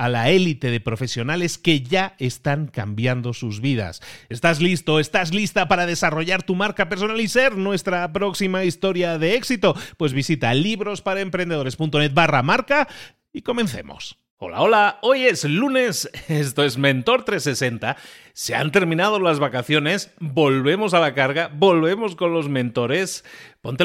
a la élite de profesionales que ya están cambiando sus vidas. ¿Estás listo? ¿Estás lista para desarrollar tu marca personal y ser nuestra próxima historia de éxito? Pues visita librosparaemprendedores.net barra marca y comencemos. Hola, hola, hoy es lunes, esto es Mentor 360, se han terminado las vacaciones, volvemos a la carga, volvemos con los mentores, ponte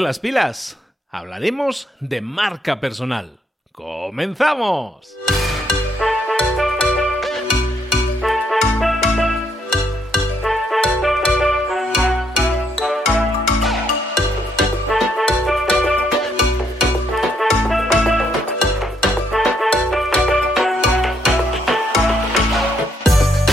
las pilas, hablaremos de marca personal. ¡Comenzamos!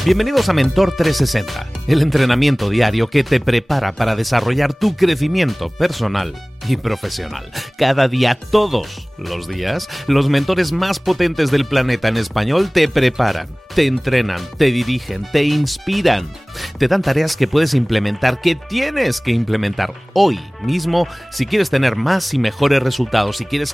Bienvenidos a Mentor 360, el entrenamiento diario que te prepara para desarrollar tu crecimiento personal y profesional. Cada día, todos los días, los mentores más potentes del planeta en español te preparan, te entrenan, te dirigen, te inspiran, te dan tareas que puedes implementar, que tienes que implementar hoy mismo si quieres tener más y mejores resultados, si quieres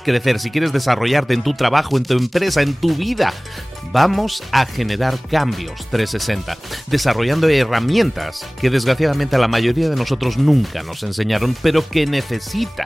crecer, si quieres desarrollarte en tu trabajo, en tu empresa, en tu vida. Vamos a generar cambios 360, desarrollando herramientas que desgraciadamente a la mayoría de nosotros nunca nos enseñaron, pero que necesitan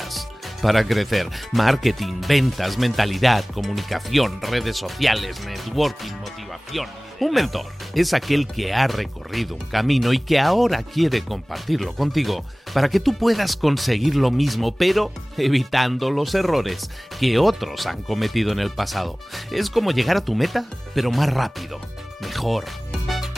para crecer. Marketing, ventas, mentalidad, comunicación, redes sociales, networking, motivación. Un mentor es aquel que ha recorrido un camino y que ahora quiere compartirlo contigo para que tú puedas conseguir lo mismo, pero evitando los errores que otros han cometido en el pasado. Es como llegar a tu meta, pero más rápido, mejor.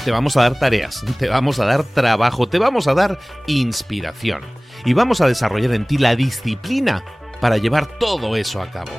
Te vamos a dar tareas, te vamos a dar trabajo, te vamos a dar inspiración y vamos a desarrollar en ti la disciplina para llevar todo eso a cabo.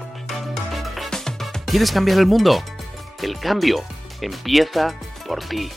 ¿Quieres cambiar el mundo? El cambio empieza por ti.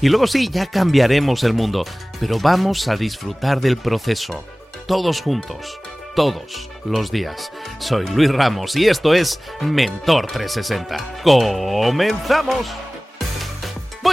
Y luego sí, ya cambiaremos el mundo, pero vamos a disfrutar del proceso, todos juntos, todos los días. Soy Luis Ramos y esto es Mentor 360. ¡Comenzamos!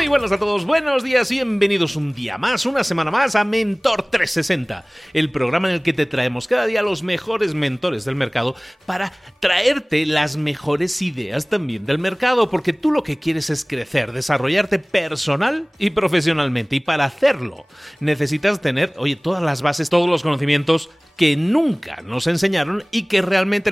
Muy buenos a todos, buenos días y bienvenidos un día más, una semana más a Mentor 360, el programa en el que te traemos cada día los mejores mentores del mercado para traerte las mejores ideas también del mercado, porque tú lo que quieres es crecer, desarrollarte personal y profesionalmente y para hacerlo necesitas tener, oye, todas las bases, todos los conocimientos que nunca nos enseñaron y que realmente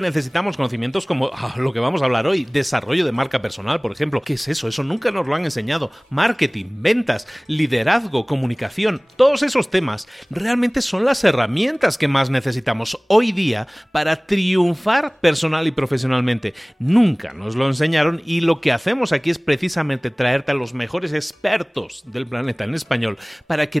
necesitamos conocimientos como ah, lo que vamos a hablar hoy, desarrollo de marca personal, por ejemplo. ¿Qué es eso? Eso nunca nos lo han enseñado. Marketing, ventas, liderazgo, comunicación, todos esos temas realmente son las herramientas que más necesitamos hoy día para triunfar personal y profesionalmente. Nunca nos lo enseñaron y lo que hacemos aquí es precisamente traerte a los mejores expertos del planeta en español para que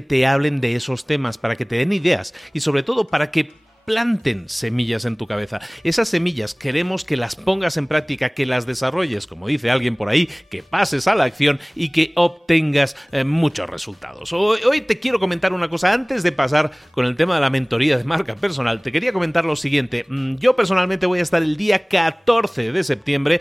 te hablen de esos temas, para que te den ideas y sobre todo para que planten semillas en tu cabeza. Esas semillas queremos que las pongas en práctica, que las desarrolles, como dice alguien por ahí, que pases a la acción y que obtengas eh, muchos resultados. Hoy, te quiero comentar una cosa antes de pasar con el tema de la mentoría de marca personal. Te quería comentar lo siguiente. Mm, yo personalmente voy a estar el día 14 de septiembre,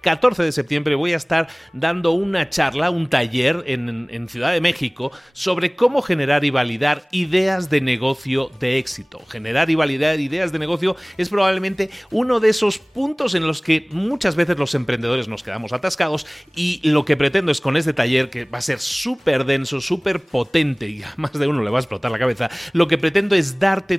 14 de septiembre voy a estar dando una charla, un taller en, en Ciudad de México sobre cómo generar y validar ideas de negocio de éxito. Generar y validar ideas de negocio es probablemente uno de esos puntos en los que muchas veces los emprendedores nos quedamos atascados y lo que pretendo es con este taller que va a ser súper denso, súper potente y a más de uno le va a explotar la cabeza, lo que pretendo es darte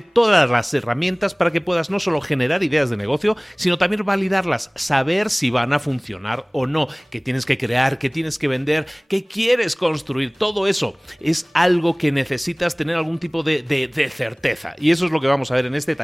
todas las herramientas para que puedas no solo generar ideas de negocio, sino también validarlas, saber si van a funcionar o no, qué tienes que crear, qué tienes que vender, qué quieres construir, todo eso es algo que necesitas tener algún tipo de, de certeza. Y eso es lo que vamos a ver en este taller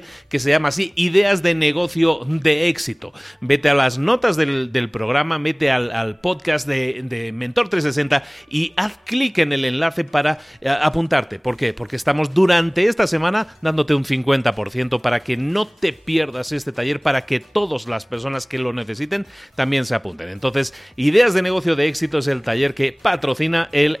que se llama así, Ideas de Negocio de Éxito. Vete a las notas del, programa, mete al, podcast de, Mentor 360 y haz clic en el enlace para eh, apuntarte. ¿Por qué? Porque estamos durante esta semana dándote un 50% para que no te pierdas este taller, para que todas las personas que lo necesiten también se apunten. Entonces, Ideas de Negocio de Éxito es el taller que patrocina el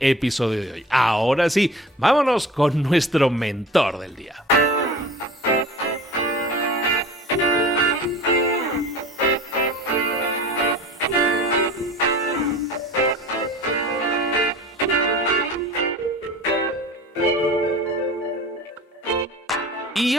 episodio de hoy. Ahora sí, vámonos con nuestro mentor del día.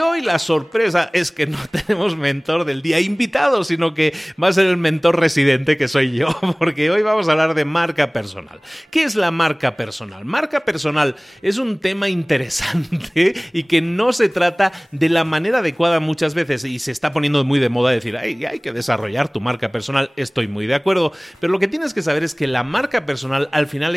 Hoy la sorpresa es que no tenemos mentor del día invitado, sino que va a ser el mentor residente que soy yo, porque hoy vamos a hablar de marca personal. ¿Qué es la marca personal? Marca personal es un tema interesante y que no se trata de la manera adecuada muchas veces y se está poniendo muy de moda decir, hay que desarrollar tu marca personal, estoy muy de acuerdo, pero lo que tienes que saber es que la marca personal al final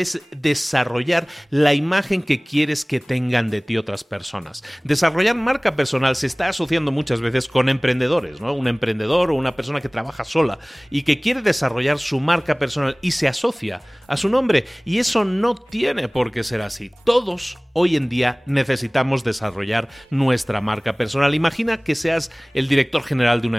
es desarrollar la imagen que quieres que tengan de ti otras personas. Desarrollar marca personal se está asociando muchas veces con emprendedores, ¿no? Un emprendedor o una persona que trabaja sola y que quiere desarrollar su marca personal y se asocia a su nombre. Y eso no tiene por qué ser así. Todos hoy en día necesitamos desarrollar nuestra marca personal. Imagina que seas el director general de una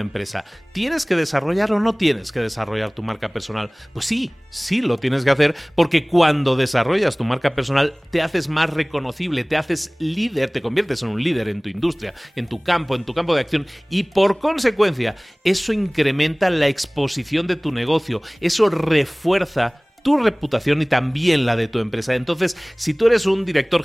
empresa. ¿Tienes que desarrollar o no tienes que desarrollar tu marca personal? Pues sí, sí lo tienes que hacer porque cuando desarrollas tu marca personal te haces más reconocible, te haces líder, te conviertes en un líder en tu industria en tu campo, en tu campo de acción y por consecuencia eso incrementa la exposición de tu negocio, eso refuerza tu reputación y también la de tu empresa. Entonces, si tú eres un director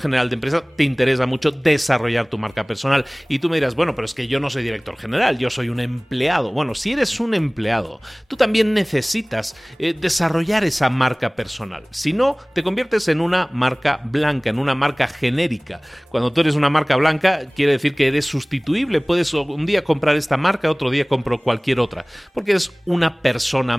general de empresa, te interesa mucho desarrollar tu marca personal. Y tú me dirás, bueno, pero es que yo no soy director general, yo soy un empleado. Bueno, si eres un empleado, tú también necesitas eh, desarrollar esa marca personal. Si no, te conviertes en una marca blanca, en una marca genérica. Cuando tú eres una marca blanca, quiere decir que eres sustituible. Puedes un día comprar esta marca, otro día compro cualquier otra, porque es una persona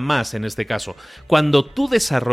más en este caso. Cuando tú desarrollas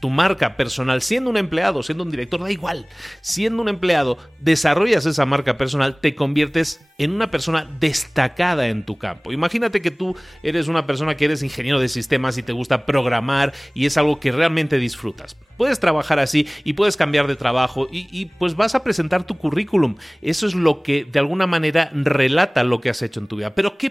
tu marca personal, siendo un empleado, siendo un director, da igual, siendo un empleado, desarrollas esa marca personal, te conviertes en una persona destacada en tu campo. Imagínate que tú eres una persona que eres ingeniero de sistemas y te gusta programar y es algo que realmente disfrutas. Puedes trabajar así y puedes cambiar de trabajo y, y pues vas a presentar tu currículum. Eso es lo que de alguna manera relata lo que has hecho en tu vida. Pero ¿qué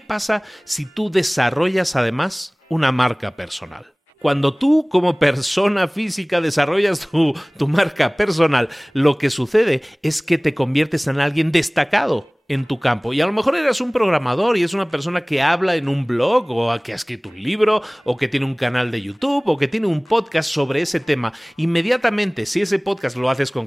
pasa si tú desarrollas además una marca personal? Cuando tú como persona física desarrollas tu, marca personal, lo que sucede es que te conviertes en alguien destacado en tu campo. Y a lo mejor eres un programador y es una persona que habla en un blog o que ha escrito un libro o que tiene un canal de YouTube o que tiene un podcast sobre ese tema. Inmediatamente, si ese podcast lo haces con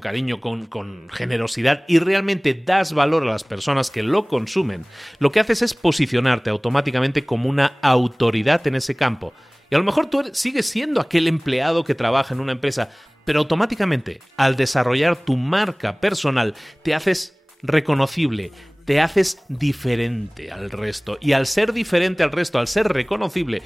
cariño, con, con generosidad y realmente das valor a las personas que lo consumen, lo que haces es posicionarte automáticamente como una autoridad en ese campo. Y a lo mejor tú sigues siendo aquel empleado que trabaja en una empresa, pero automáticamente, al desarrollar tu marca personal, te haces reconocible, te haces diferente al resto. Y al ser diferente al resto, al ser reconocible,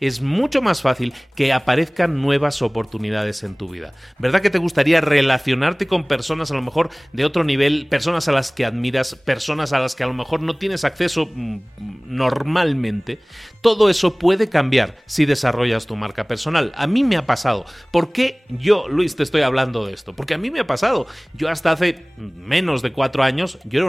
es mucho más fácil que aparezcan nuevas oportunidades en tu vida. ¿Verdad que te gustaría relacionarte con personas a lo mejor de otro nivel, personas a las que admiras, personas a las que a lo mejor no tienes acceso, mm, normalmente, todo eso puede cambiar si desarrollas tu marca personal. A mí me ha pasado. ¿Por qué yo, Luis, te estoy hablando de esto? Porque a mí me ha pasado. Yo hasta hace menos de cuatro años, yo era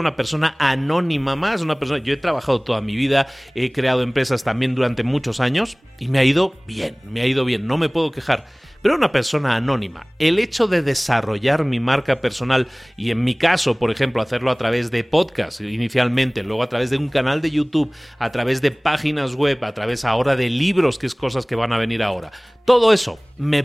una persona anónima más, una persona, yo he trabajado toda mi vida, he creado empresas también durante muchos años y me ha ido bien, me ha ido bien, no me puedo quejar pero una persona anónima. El hecho de desarrollar mi marca personal y en mi caso, por ejemplo, hacerlo a través de podcast inicialmente, luego a través de un canal de YouTube, a través de páginas web, a través ahora de libros, que es cosas que van a venir ahora. Todo eso me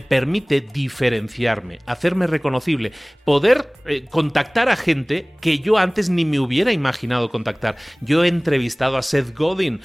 permite diferenciarme, hacerme reconocible, poder eh, contactar a gente que yo antes ni me hubiera imaginado contactar. Yo he entrevistado a Seth Godin.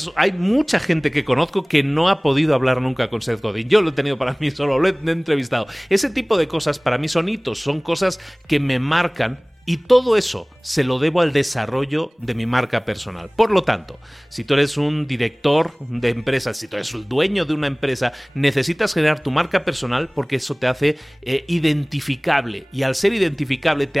Hay mucha gente que conozco que no ha podido hablar nunca con Seth Godin. Yo lo he tenido para mí solo he entrevistado. Ese tipo de cosas para mí son hitos, son cosas que me marcan y todo eso se lo debo al desarrollo de mi marca personal. Por lo tanto, si tú eres un director de empresas, si tú eres el dueño de una empresa, necesitas generar tu marca personal porque eso te hace eh, identificable. Y al ser identificable te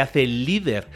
hace líder,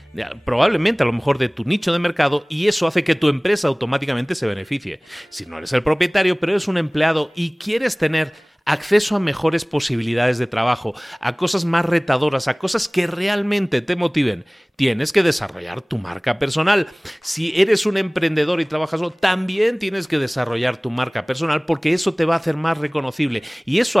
probablemente a lo mejor de tu nicho de mercado, y eso hace que tu empresa automáticamente se beneficie. Si no eres el propietario, pero eres un empleado y quieres tener acceso a mejores posibilidades de trabajo, a cosas más retadoras, a cosas que realmente te motiven, tienes que desarrollar tu marca personal. Si eres un emprendedor y trabajas solo, también tienes que desarrollar tu marca personal porque eso te va a hacer más reconocible y eso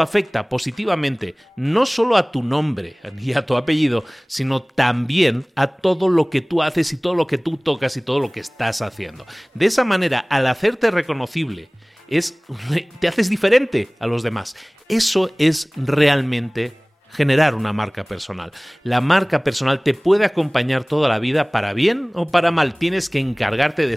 afecta positivamente no solo a tu nombre y a tu apellido, sino también a todo lo que tú haces y todo lo que tú tocas y todo lo que estás haciendo. De esa manera, al hacerte reconocible, es, te haces diferente a los demás. Eso es realmente generar una marca personal. La marca personal te puede acompañar toda la vida para bien o para mal. Tienes que encargarte de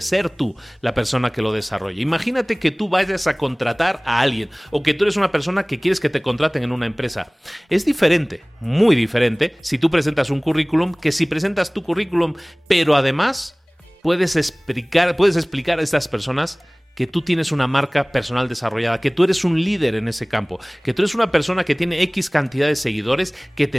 ser tú la persona que lo desarrolle. Imagínate que tú vayas a contratar a alguien o que tú eres una persona que quieres que te contraten en una empresa. Es diferente, muy diferente, si tú presentas un currículum que si presentas tu currículum, pero además puedes explicar, puedes explicar a estas personas que tú tienes una marca personal desarrollada, que tú eres un líder en ese campo, que tú eres una persona que tiene X cantidad de seguidores que te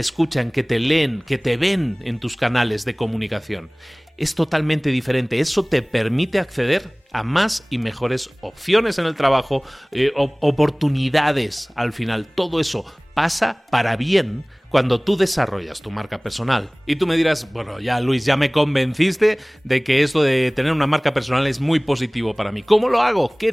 escuchan, que te leen, que te ven en tus canales de comunicación. Es totalmente diferente. Eso te permite acceder a más y mejores opciones en el trabajo, eh, oportunidades al final. Todo eso pasa para bien cuando tú desarrollas tu marca personal. Y tú me dirás, bueno, ya Luis, ya me convenciste de que esto de tener una marca personal es muy positivo para mí. ¿Cómo lo hago? ¿Qué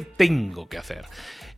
tengo que hacer?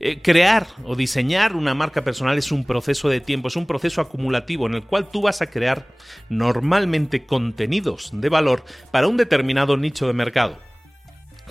Eh, crear o diseñar una marca personal es un proceso de tiempo, es un proceso acumulativo en el cual tú vas a crear normalmente contenidos de valor para un determinado nicho de mercado.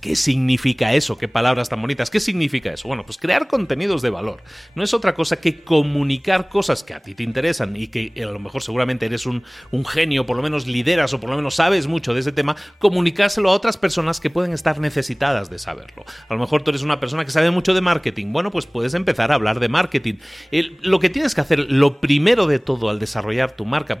¿Qué significa eso? ¿Qué palabras tan bonitas? ¿Qué significa eso? Bueno, pues crear contenidos de valor. No es otra cosa que comunicar cosas que a ti te interesan y que a lo mejor seguramente eres un, genio, por lo menos lideras o por lo menos sabes mucho de ese tema, comunicárselo a otras personas que pueden estar necesitadas de saberlo. A lo mejor tú eres una persona que sabe mucho de marketing. Bueno, pues puedes empezar a hablar de marketing. lo que tienes que hacer, lo primero de todo al desarrollar tu marca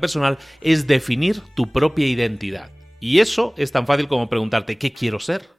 personal, es definir tu propia identidad. Y eso es tan fácil como preguntarte, ¿qué quiero ser?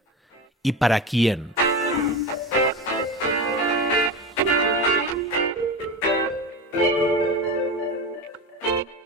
Y para quién.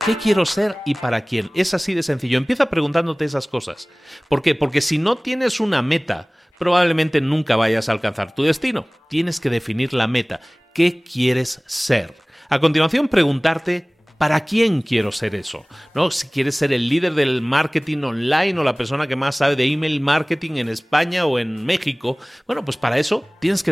¿Qué quiero ser y para quién? Es así de sencillo. Empieza preguntándote esas cosas. ¿Por qué? Porque si no tienes una meta, probablemente nunca vayas a alcanzar tu destino. Tienes que definir la meta. ¿Qué quieres ser? A continuación, preguntarte ¿Para quién quiero ser eso? ¿No? Si quieres ser el líder del marketing online o la persona que más sabe de email marketing en España o en México, bueno, pues para eso tienes que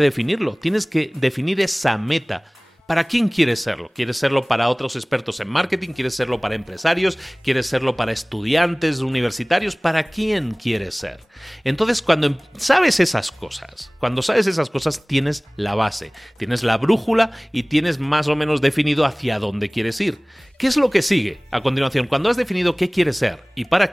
definirlo, tienes que definir esa meta. ¿Para quién quieres serlo? ¿Quieres serlo para otros expertos en marketing? ¿Quieres serlo para empresarios? ¿Quieres serlo para estudiantes universitarios? ¿Para quién quieres ser? Entonces, cuando sabes esas cosas, cuando sabes esas cosas, tienes la base, tienes la brújula y tienes más o menos definido hacia dónde quieres ir. ¿Qué es lo que sigue a continuación? Cuando has definido qué quieres ser y para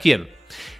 quién,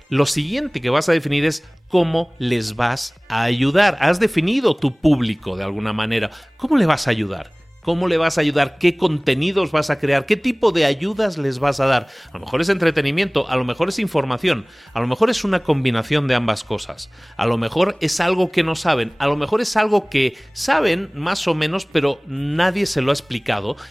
lo siguiente que vas a definir es cómo les vas a ayudar. Has definido tu público de alguna manera. ¿Cómo le vas a ayudar? Cómo le vas a ayudar, qué contenidos vas a crear, qué tipo de ayudas les vas a dar. A lo mejor es entretenimiento, a lo mejor es información, a lo mejor es una combinación de ambas cosas. A lo mejor es algo que no saben, a lo mejor es algo que saben más o menos, pero nadie se lo ha explicado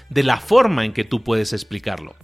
de la forma en que tú puedes explicarlo.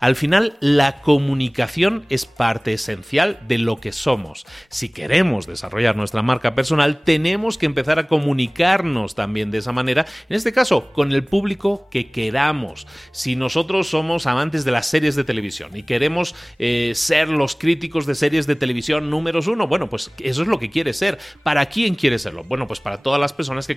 Al final, la comunicación es parte esencial de lo que somos. Si queremos desarrollar nuestra marca personal, tenemos que empezar a comunicarnos también de esa manera, en este caso, con el público que queramos. Si nosotros somos amantes de las series de televisión y queremos eh, ser los críticos de series de televisión números uno, bueno, pues eso es lo que quiere ser. ¿Para quién quiere serlo? Bueno, pues para todas las personas que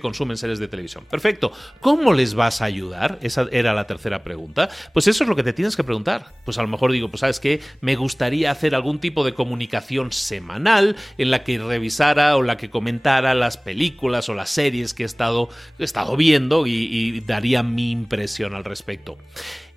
consumen series de televisión. Perfecto. ¿Cómo les vas a ayudar? Esa era la tercera pregunta. Pues eso es lo que te tienes que preguntar. Pues a lo mejor digo, pues sabes que me gustaría hacer algún tipo de comunicación semanal en la que revisara o la que comentara las películas o las series que he estado, he estado viendo y daría mi impresión al respecto.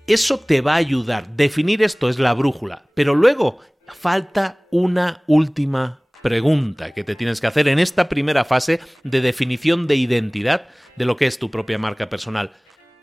Eso te va a ayudar. Definir esto es la brújula. Pero luego falta una última pregunta que te tienes que hacer en esta primera fase de definición de identidad de lo que es tu propia marca personal.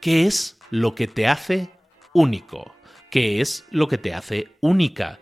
¿Qué es lo que te hace único? ¿Qué es lo que te hace única?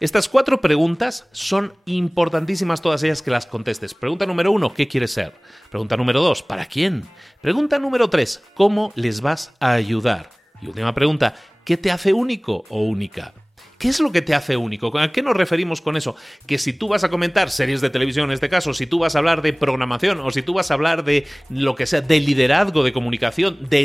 Estas cuatro preguntas son importantísimas todas ellas que las contestes. Pregunta número uno, ¿qué quieres ser? Pregunta número dos, ¿para quién? Pregunta número tres, ¿cómo les vas a ayudar? Y última pregunta, ¿qué te hace único o única? ¿Qué es lo que te hace único? ¿A qué nos referimos con eso? Que si tú vas a comentar series de televisión en este caso, si tú vas a hablar de programación o si tú vas a hablar de lo que sea, de liderazgo, de comunicación, de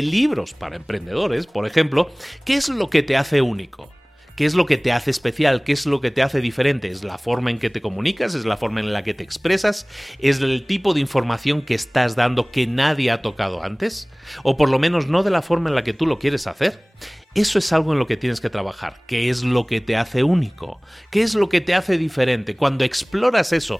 libros para emprendedores, por ejemplo, ¿qué es lo que te hace único? ¿Qué es lo que te hace especial? ¿Qué es lo que te hace diferente? ¿Es la forma en que te comunicas? ¿Es la forma en la que te expresas? ¿Es el tipo de información que estás dando que nadie ha tocado antes? ¿O por lo menos no de la forma en la que tú lo quieres hacer? Eso es algo en lo que tienes que trabajar. ¿Qué es lo que te hace único? ¿Qué es lo que te hace diferente? Cuando exploras eso,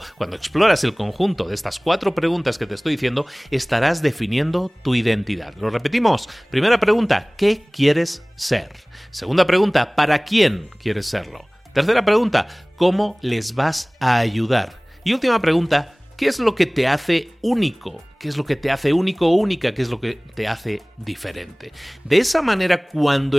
cuando exploras el conjunto de estas cuatro preguntas que te estoy diciendo, estarás definiendo tu identidad. Lo repetimos. Primera pregunta, ¿qué quieres ser? Segunda pregunta, ¿para quién quieres serlo? Tercera pregunta, ¿cómo les vas a ayudar? Y última pregunta, ¿qué es lo que te hace único? qué es lo que te hace único o única, qué es lo que te hace diferente. De esa manera, cuando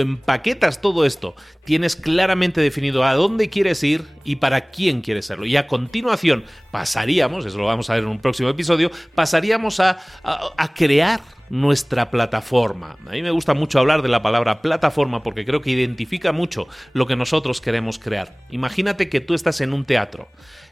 empaquetas todo esto, tienes claramente definido a dónde quieres ir y para quién quieres serlo. Y a continuación pasaríamos, eso lo vamos a ver en un próximo episodio, pasaríamos a, a crear nuestra plataforma. A mí me gusta mucho hablar de la palabra plataforma porque creo que identifica mucho lo que nosotros queremos crear. Imagínate que tú estás en un teatro.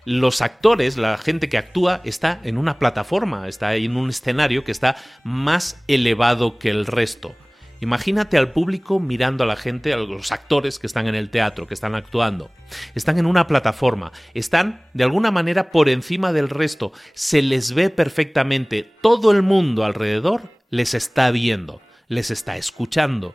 Los actores, la gente que actúa, está en una plataforma, está en un escenario que está más elevado que el resto. Imagínate al público mirando a la gente, a los actores que están en el teatro, que están actuando. Están en una plataforma, están de alguna manera por encima del resto, se les ve perfectamente, todo el mundo alrededor les está viendo, les está escuchando.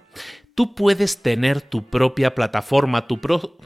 Tú puedes tener tu propia plataforma, tu,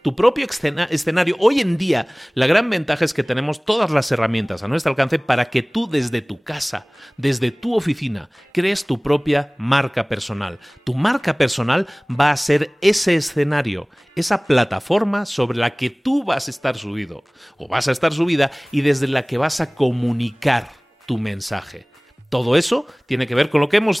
tu propio escenario. Hoy en día, la gran ventaja es que tenemos todas las herramientas a nuestro alcance para que tú desde tu casa, desde tu oficina, crees tu propia marca personal. Tu marca personal va a ser ese escenario, esa plataforma sobre la que tú vas a estar subido o vas a estar subida y desde la que vas a comunicar tu mensaje. Todo eso tiene que ver con lo que hemos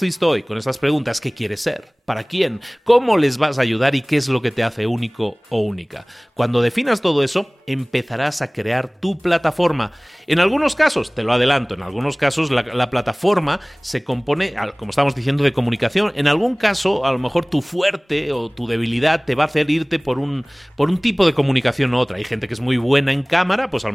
visto hoy, con estas preguntas. ¿Qué quieres ser? ¿Para quién? ¿Cómo les vas a ayudar? ¿Y qué es lo que te hace único o única? Cuando definas todo eso, empezarás a crear tu plataforma. En algunos casos, te lo adelanto, en algunos casos la, plataforma se compone, como estamos diciendo, de comunicación. En algún caso, a lo mejor tu fuerte o tu debilidad te va a hacer irte por un, por un tipo de comunicación u otra. Hay gente que es muy buena en cámara, pues a lo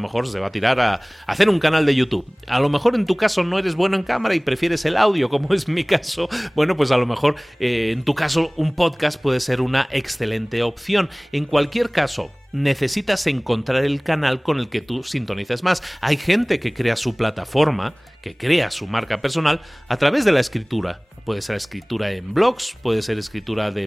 mejor se va a tirar a hacer un canal de YouTube. A lo mejor en tu caso no eres bueno en cámara y prefieres el audio, como es mi caso, bueno, pues a lo mejor eh, en tu caso un podcast puede ser una excelente opción. En cualquier caso, necesitas encontrar el canal con el que tú sintonices más. Hay gente que crea su plataforma, que crea su marca personal a través de la escritura. Puede ser escritura en blogs, puede ser escritura de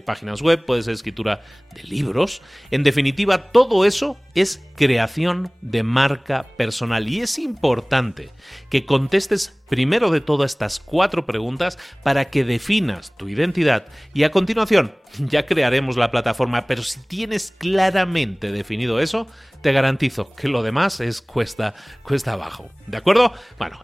páginas web, puede ser escritura de libros. En definitiva, todo eso es creación de marca personal y es importante que contestes primero de todo estas cuatro preguntas para que definas tu identidad y a continuación ya crearemos la plataforma, pero si tienes claramente definido eso, te garantizo que lo demás es cuesta, cuesta abajo. ¿De acuerdo? Bueno,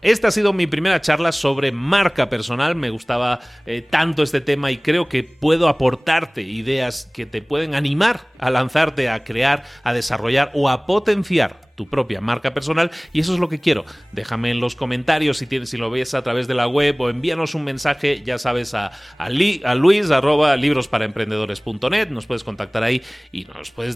esta ha sido mi primera charla sobre marca personal. Me gustaba eh, tanto este tema y creo que puedo aportarte ideas que te pueden animar a lanzarte a crear, a desarrollar o a potenciar tu propia marca personal y eso es lo que quiero. Déjame en los comentarios si, tienes, si lo ves a través de la web o envíanos un mensaje, ya sabes, a, a, luis arroba librosparaemprendedores.net, nos puedes contactar ahí y nos puedes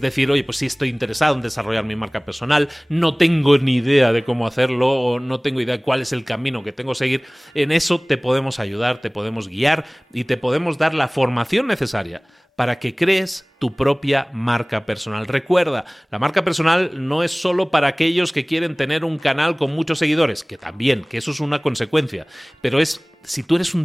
decir, oye, pues sí estoy interesado en desarrollar mi marca personal, no tengo ni idea de cómo hacerlo o no tengo idea de cuál es el camino que tengo que seguir, en eso te podemos ayudar, te podemos guiar y te podemos dar la formación necesaria para que crees tu propia marca personal. Recuerda, la marca personal no es solo para aquellos que quieren tener un canal con muchos seguidores, que también, que eso es una consecuencia, pero es si tú eres un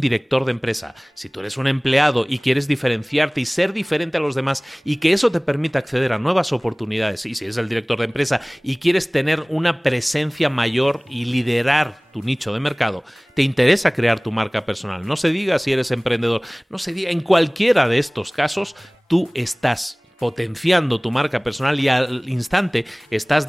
director de empresa, si tú eres un empleado y quieres diferenciarte y ser diferente a los demás y que eso te permita acceder a nuevas oportunidades, y si eres el director de empresa y quieres tener una presencia mayor y liderar tu nicho de mercado, te interesa crear tu marca personal. No se diga si eres emprendedor, no se diga en cualquiera de estos casos, tú estás potenciando tu marca personal y al instante estás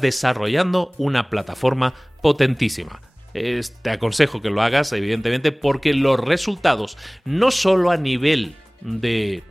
desarrollando una plataforma potentísima. Te aconsejo que lo hagas, evidentemente, porque los resultados, no solo a nivel de,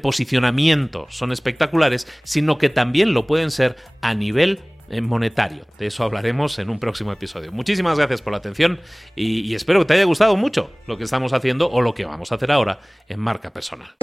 posicionamiento son espectaculares, sino que también lo pueden ser a nivel eh, monetario. De eso hablaremos en un próximo episodio. Muchísimas gracias por la atención y, y espero que te haya gustado mucho lo que estamos haciendo o lo que vamos a hacer ahora en marca personal.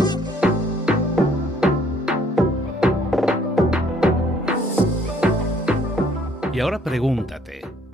Y ahora pregúntate,